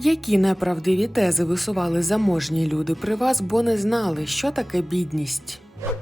Які неправдиві тези висували заможні люди при вас, бо не знали, що таке бідність?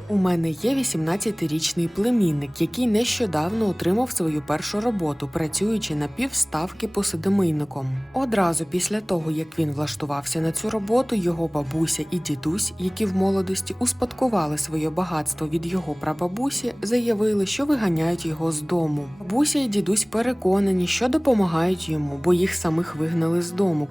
У мене є 18-річний племінник, який нещодавно отримав свою першу роботу, працюючи на півставки посудомийником. Одразу після того, як він влаштувався на цю роботу, його бабуся і дідусь, які в молодості успадкували своє багатство від його прабабусі, заявили, що виганяють його з дому. Бабуся і дідусь переконані, що допомагають йому, бо їх самих вигнали з дому,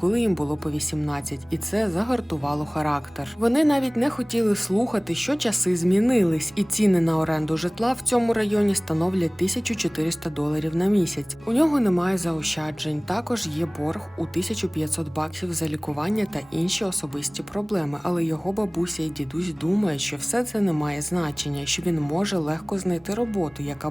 коли їм було по 18, і це загартувало характер. Вони навіть не хотіли слухати, що часи змінились, і ціни на оренду житла в цьому районі становлять 1400 доларів на місяць. У нього немає заощаджень. Також є борг у 1500 баксів за лікування та інші особисті проблеми. Але його бабуся і дідусь думають, що все це не має значення, що він може легко знайти роботу, яка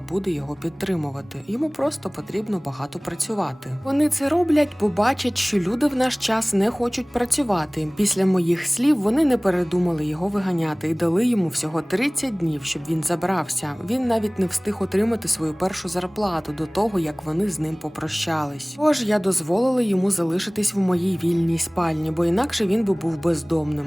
буде його підтримувати. Йому просто потрібно багато працювати. Вони це роблять, бо бачать, що люди в наш час не хочуть працювати. Після моїх слів вони не передумали його виганяти і дали йому всього 30 днів, щоб він забрався. Він навіть не встиг отримати свою першу зарплату до того, як вони з ним попрощались. Тож я дозволила йому залишитись в моїй вільній спальні, бо інакше він би був бездомним.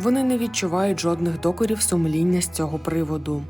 Вони не відчувають жодних докорів сумління з цього приводу.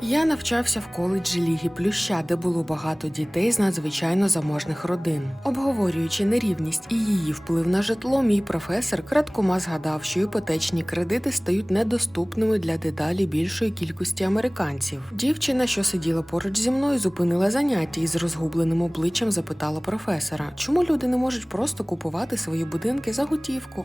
Я навчався в коледжі Ліги Плюща, де було багато дітей з надзвичайно заможних родин. Обговорюючи нерівність і її вплив на житло, мій професор краткома згадав, що іпотечні кредити стають недоступними для дедалі більшої кількості американців. Дівчина, що сиділа поруч зі мною, зупинила заняття і з розгубленим обличчям запитала професора, чому люди не можуть просто купувати свої будинки за готівку,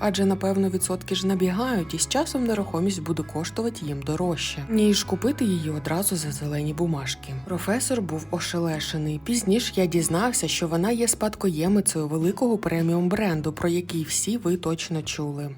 адже напевно відсотки ж набігають, і з часом нерухомість буде коштувати їм дорожче, ніж купити її одразу за зелені бумажки. Професор був ошелешений. Пізніше я дізнався, що вона є спадкоємицею великого преміум бренду, про який всі ви точно чули.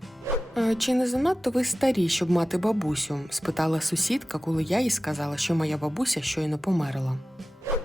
«Е, Чи не занадто ви старі, щоб мати бабусю? спитала сусідка, коли я їй сказала, що моя бабуся щойно померла.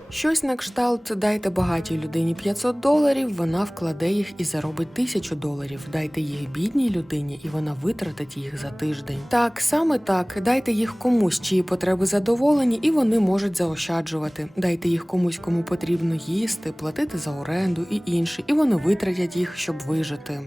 Щось на кшталт дайте багатій людині 500 доларів, вона вкладе їх і заробить 1000 доларів. Дайте їх бідній людині, і вона витратить їх за тиждень. Так, саме так, дайте їх комусь, чиї потреби задоволені, і вони можуть заощаджувати. Дайте їх комусь, кому потрібно їсти, платити за оренду і інше, і вони витратять їх, щоб вижити.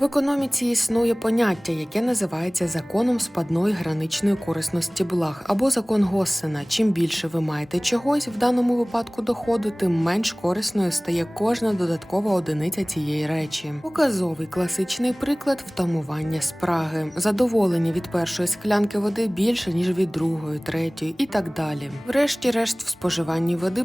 В економіці існує поняття, яке називається законом спадної граничної корисності благ або закон Госсена. Чим більше ви маєте чогось, в даному випадку доходу, тим менш корисною стає кожна додаткова одиниця цієї речі. Показовий класичний приклад втамування спраги, задоволення від першої склянки води більше ніж від другої, третьої і так далі. Врешті-решт, в споживанні води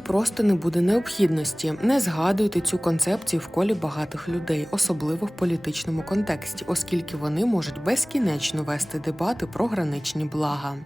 просто не буде необхідності. Не згадуйте цю концепцію в колі багатих людей, особливо в політичному контексті, оскільки вони можуть безкінечно вести дебати про граничні блага.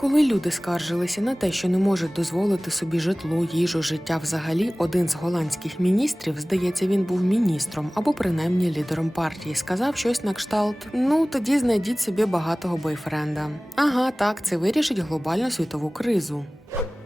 Коли люди скаржилися на те, що не можуть дозволити собі житло, їжу, життя взагалі, один з голландських міністрів, здається, він був міністром або принаймні лідером партії, сказав щось на кшталт: ну тоді знайдіть собі багатого бойфренда. Ага, так, це вирішить глобальну світову кризу.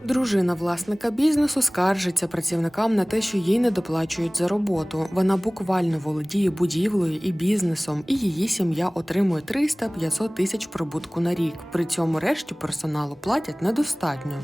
Дружина власника бізнесу скаржиться працівникам на те, що їй не доплачують за роботу. Вона буквально володіє будівлею і бізнесом, і її сім'я отримує 300-500 тисяч прибутку на рік. При цьому решті персоналу платять недостатньо.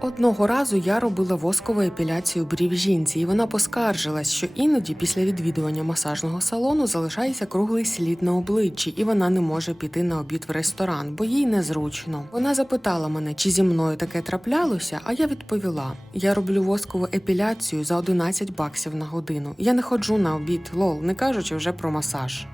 Одного разу я робила воскову епіляцію брів жінці, і вона поскаржилась, що іноді після відвідування масажного салону залишається круглий слід на обличчі, і вона не може піти на обід в ресторан, бо їй незручно. Вона запитала мене, чи зі мною таке траплялося, а я відповіла: я роблю воскову епіляцію за 11 баксів на годину. Я не ходжу на обід, лол, не кажучи вже про масаж.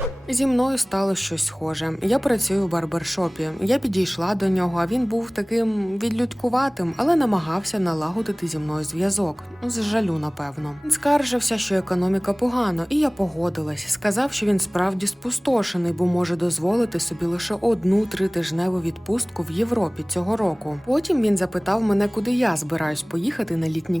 Зі мною стало щось схоже. Я працюю в барбершопі. Я підійшла до нього, а він був таким відлюдькуватим, але намагався налагодити зі мною зв'язок. З жалю, напевно. Він скаржився, що економіка погано, і я погодилась. Сказав, що він справді спустошений, бо може дозволити собі лише одну тритижневу відпустку в Європі цього року. Потім він запитав мене, куди я збираюсь поїхати на літні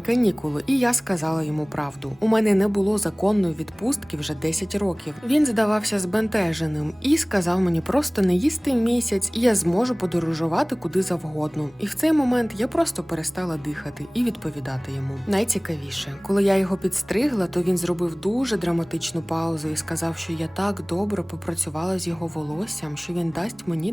канікули, і я сказала йому правду. У мене не було законної відпустки вже 10 років. Він здавався здавався збентеженим і сказав мені просто не їсти місяць, і я зможу подорожувати куди завгодно. І в цей момент я просто перестала дихати і відповідати йому. Найцікавіше, коли я його підстригла, то він зробив дуже драматичну паузу і сказав, що я так добре попрацювала з його волоссям, що він дасть мені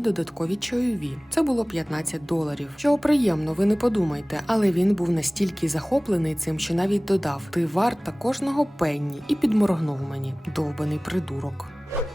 додаткові чайові. Це було 15 доларів. Що приємно, ви не подумайте, але він був настільки захоплений цим, що навіть додав: ти варта кожного пенні і підморгнув мені. Довбаний придурок.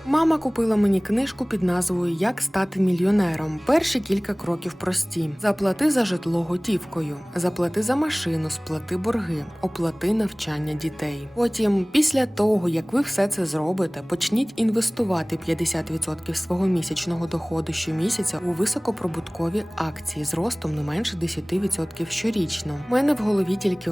Мама купила мені книжку під назвою Як стати мільйонером. Перші кілька кроків прості: заплати за житло готівкою, заплати за машину, сплати борги, оплати навчання дітей. Потім, після того як ви все це зробите, почніть інвестувати 50% свого місячного доходу щомісяця у високоприбуткові акції з ростом не менше 10% щорічно. У мене в голові тільки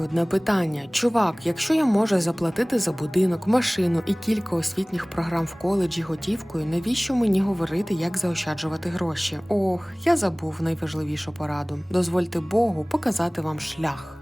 одне питання: чувак, якщо я можу заплатити за будинок, машину і кілька освітніх програм в коледжі готівкою, навіщо мені говорити, як заощаджувати гроші? Ох, я забув найважливішу пораду. Дозвольте Богу показати вам шлях.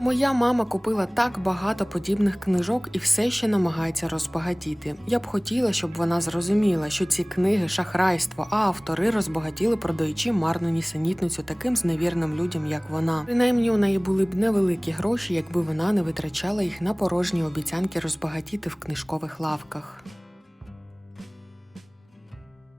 Моя мама купила так багато подібних книжок і все ще намагається розбагатіти. Я б хотіла, щоб вона зрозуміла, що ці книги шахрайство, а автори розбагатіли, продаючи марну нісенітницю таким зневірним людям, як вона. Принаймні, у неї були б невеликі гроші, якби вона не витрачала їх на порожні обіцянки розбагатіти в книжкових лавках.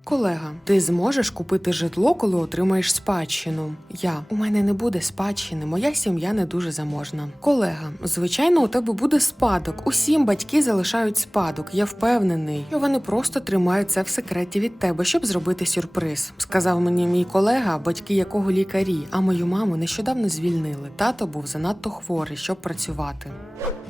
Колега, ти зможеш купити житло, коли отримаєш спадщину? Я у мене не буде спадщини, моя сім'я не дуже заможна. Колега, звичайно, у тебе буде спадок. Усім батьки залишають спадок. Я впевнений, що вони просто тримають це в секреті від тебе, щоб зробити сюрприз. Сказав мені мій колега, батьки якого лікарі, а мою маму нещодавно звільнили. Тато був занадто хворий, щоб працювати.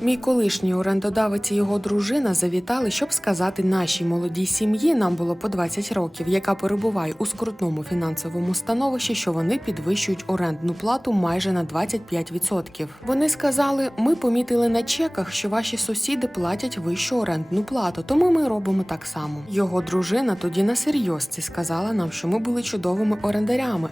Мій колишній орендодавець і його дружина завітали, щоб сказати нашій молодій сім'ї, нам було по 20 років, яка перебуває у скрутному фінансовому становищі, що вони підвищують орендну плату майже на 25%. Вони сказали: ми помітили на чеках, що ваші сусіди платять вищу орендну плату, тому ми робимо так само. Його дружина тоді на серйозці сказала нам, що ми були чудовими орендарями,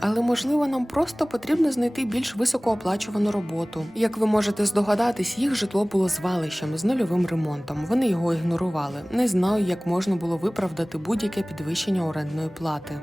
але можливо нам просто потрібно знайти більш високооплачувану роботу. Як ви можете здогадатись, їх житло було звалищем з нульовим ремонтом. Вони його ігнорували. Не знаю, як можна було виправдати будь-яке підвищення орендної плати.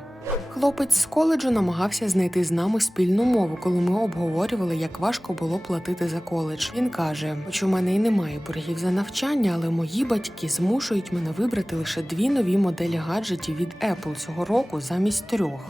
Хлопець з коледжу намагався знайти з нами спільну мову, коли ми обговорювали, як важко було платити за коледж. Він каже: хоч у мене і немає боргів за навчання, але мої батьки змушують мене вибрати лише дві нові моделі гаджетів від Apple цього року замість трьох.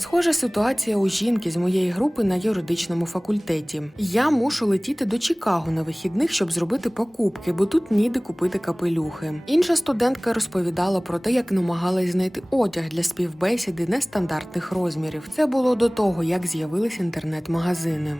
Схожа ситуація у жінки з моєї групи на юридичному факультеті. Я мушу летіти до Чикаго на вихідних, щоб зробити покупки, бо тут ніде купити капелюхи. Інша студентка розповідала про те, як намагалась знайти одяг для співбесіди нестандартних розмірів. Це було до того, як з'явились інтернет-магазини.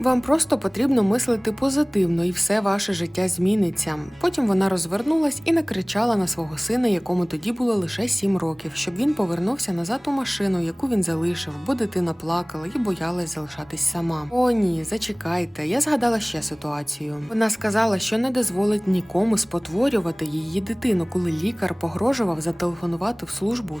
Вам просто потрібно мислити позитивно, і все ваше життя зміниться. Потім вона розвернулась і накричала на свого сина, якому тоді було лише 7 років, щоб він повернувся назад у машину, яку він залишив, бо дитина плакала і боялась залишатись сама. О, ні, зачекайте. Я згадала ще ситуацію. Вона сказала, що не дозволить нікому спотворювати її дитину, коли лікар погрожував зателефонувати в службу у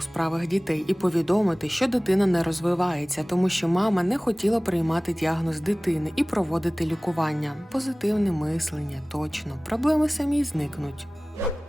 справах дітей і повідомити, що дитина не розвивається, тому що мама не хотіла приймати діагноз дитини і проводити лікування. Позитивне мислення, точно, проблеми самі зникнуть.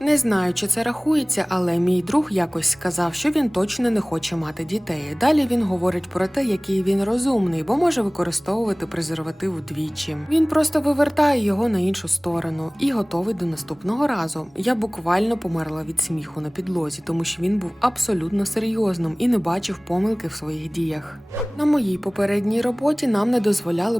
Не знаю, чи це рахується, але мій друг якось сказав, що він точно не хоче мати дітей. Далі він говорить про те, який він розумний, бо може використовувати презерватив удвічі. Він просто вивертає його на іншу сторону і готовий до наступного разу. Я буквально померла від сміху на підлозі, тому що він був абсолютно серйозним і не бачив помилки в своїх діях. На моїй попередній роботі нам не дозволяли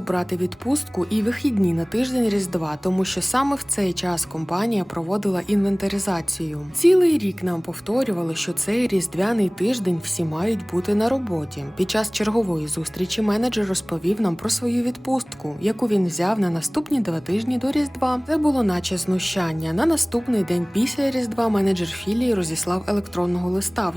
брати відпустку і вихідні на тиждень Різдва, тому що саме в цей час компанія проводила інвентаризацію. Цілий рік нам повторювали, що цей різдвяний тиждень всі мають бути на роботі. Під час чергової зустрічі менеджер розповів нам про свою відпустку, яку він взяв на наступні два тижні до Різдва. Це було наче знущання. На наступний день після Різдва менеджер філії розіслав електронного листа, в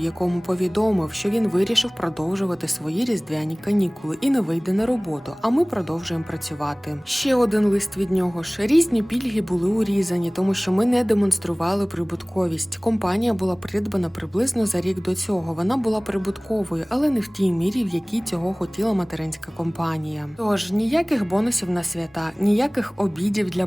якому повідомив, що він вирішив продовжувати свої різдвяні канікули і не вийде на роботу. А ми продовжуємо працювати. Ще один лист від нього ж різні пільги були урізані, тому що ми не демонстрували демонстрували прибутковість. Компанія була придбана приблизно за рік до цього. Вона була прибутковою, але не в тій мірі, в якій цього хотіла материнська компанія. Тож ніяких бонусів на свята, ніяких обідів для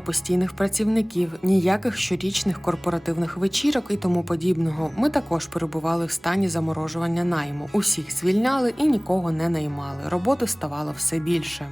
постійних працівників, ніяких щорічних корпоративних вечірок і тому подібного. Ми також перебували в стані заморожування найму. Усіх звільняли і нікого не наймали. Роботи ставало все більше.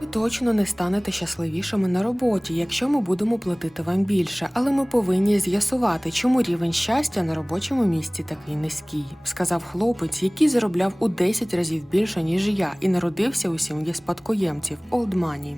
Ви точно не станете щасливішими на роботі, якщо ми будемо платити вам більше, але ми повинні з'ясувати, чому рівень щастя на робочому місці такий низький, сказав хлопець, який заробляв у 10 разів більше ніж я, і народився у сім'ї спадкоємців Money.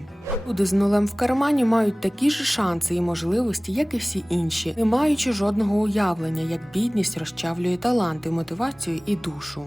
Люди з нулем в кармані мають такі ж шанси і можливості, як і всі інші, не маючи жодного уявлення, як бідність розчавлює таланти, мотивацію і душу.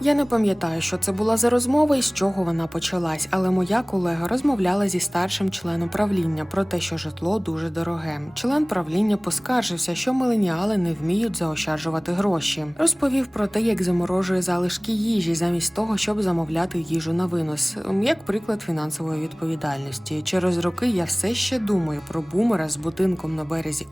Я не пам'ятаю, що це була за розмова і з чого вона почалась, але моя колега розмовляла зі старшим членом правління про те, що житло дуже дороге. Член правління поскаржився, що миленіали не вміють заощаджувати гроші. Розповів про те, як заморожує залишки їжі замість того, щоб замовляти їжу на винос, як приклад фінансової відповідальності. Через роки я все ще думаю про бумера з будинком на березі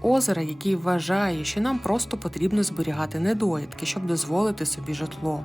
озера, який вважає, що нам просто потрібно зберігати недоїдки, щоб дозволити собі житло.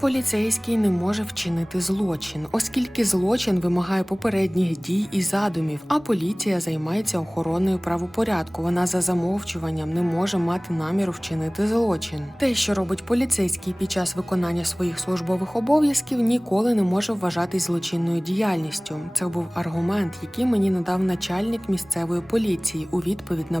Поліцейський не може вчинити злочин, оскільки злочин вимагає попередніх дій і задумів, а поліція займається охороною правопорядку. Вона за замовчуванням не може мати наміру вчинити злочин. Те, що робить поліцейський під час виконання своїх службових обов'язків, ніколи не може вважатись злочинною діяльністю. Це був аргумент, який мені надав начальник місцевої поліції у відповідь на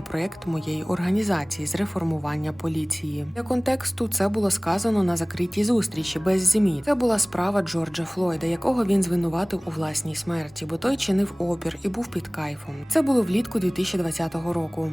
проект моєї організації з реформування поліції. Для контексту це було сказано на закритій зустрічі без змі. Це була справа Джорджа Флойда, якого він звинуватив у власній смерті, бо той чинив опір і був під кайфом. Це було влітку 2020 року.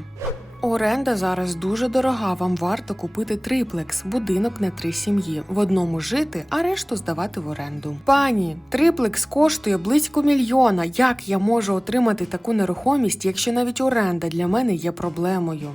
Оренда зараз дуже дорога. Вам варто купити триплекс, будинок на три сім'ї. В одному жити, а решту здавати в оренду. Пані, триплекс коштує близько мільйона. Як я можу отримати таку нерухомість, якщо навіть оренда для мене є проблемою?